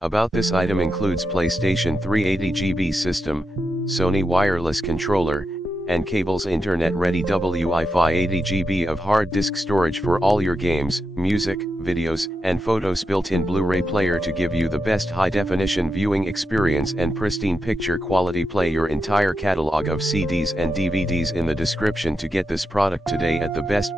About this item includes PlayStation 3 80GB system, Sony wireless controller, and cables internet ready Wi-Fi 80GB of hard disk storage for all your games, music, videos, and photos. Built-in Blu-ray player to give you the best high-definition viewing experience and pristine picture quality. Play your entire catalog of CDs and DVDs in the description to get this product today at the best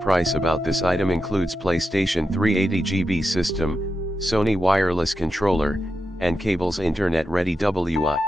price. About this item includes PlayStation 3 80GB system, Sony wireless controller, and cables internet ready Wi-Fi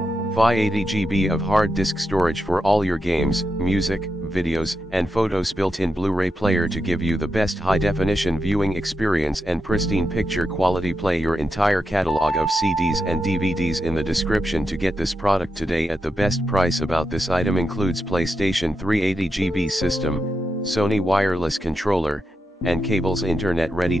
80GB of hard disk storage for all your games, music, videos, and photos built-in Blu-ray player to give you the best high-definition viewing experience and pristine picture quality. Play your entire catalog of CDs and DVDs in the description to get this product today at the best price. About this item includes PlayStation 3 80GB system, Sony wireless controller, and cables internet ready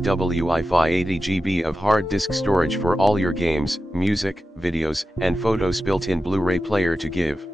Wi-Fi 80GB of hard disk storage for all your games, music, videos, and photos built-in Blu-ray player to give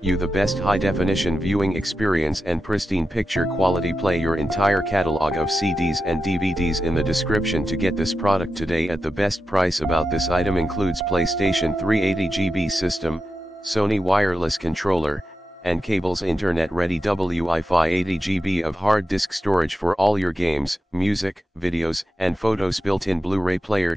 you the best high-definition viewing experience and pristine picture quality. Play your entire catalog of CDs and DVDs in the description to get this product today at the best price. About this item includes PlayStation 3 80GB system, Sony wireless controller, and cables internet ready Wi-Fi 80GB of hard disk storage for all your games, music, videos, and photos built-in Blu-ray player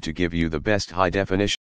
to give you the best high definition